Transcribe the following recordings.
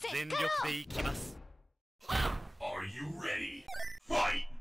全力でいきます Are you ready? Fight!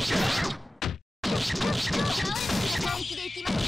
行きます倒れてくだ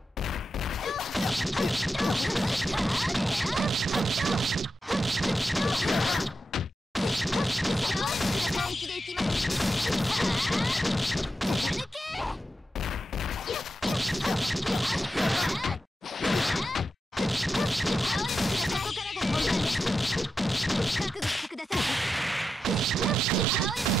さい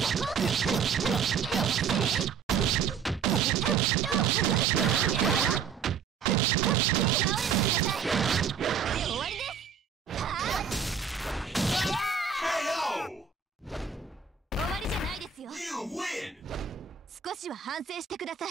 少しは反省してください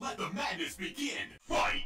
Let the madness begin! Fight!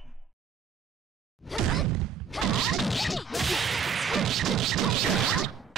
Ha!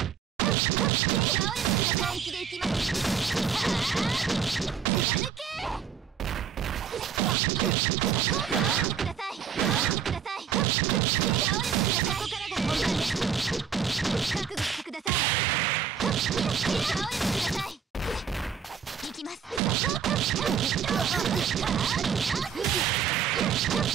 ここから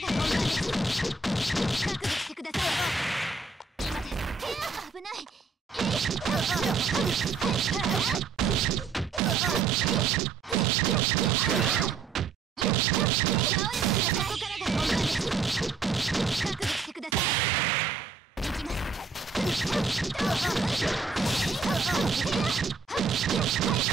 が本番です終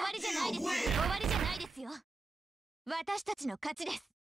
わりじゃないですよ私たちの勝ちです。